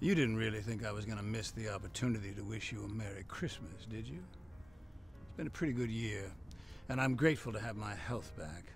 You didn't really think I was going to miss the opportunity to wish you a Merry Christmas, did you? It's been a pretty good year, and I'm grateful to have my health back.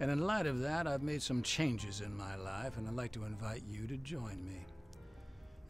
And in light of that, I've made some changes in my life, and I'd like to invite you to join me.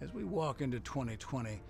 As we walk into 2020,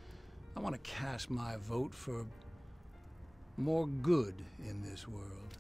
I want to cast my vote for more good in this world.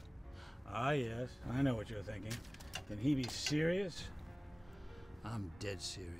Ah, yes, I know what you're thinking. Can he be serious? I'm dead serious.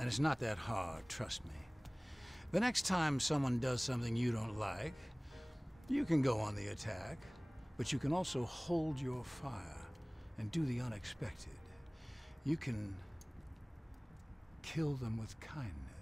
And it's not that hard, trust me. The next time someone does something you don't like, you can go on the attack, but you can also hold your fire and do the unexpected. You can kill them with kindness.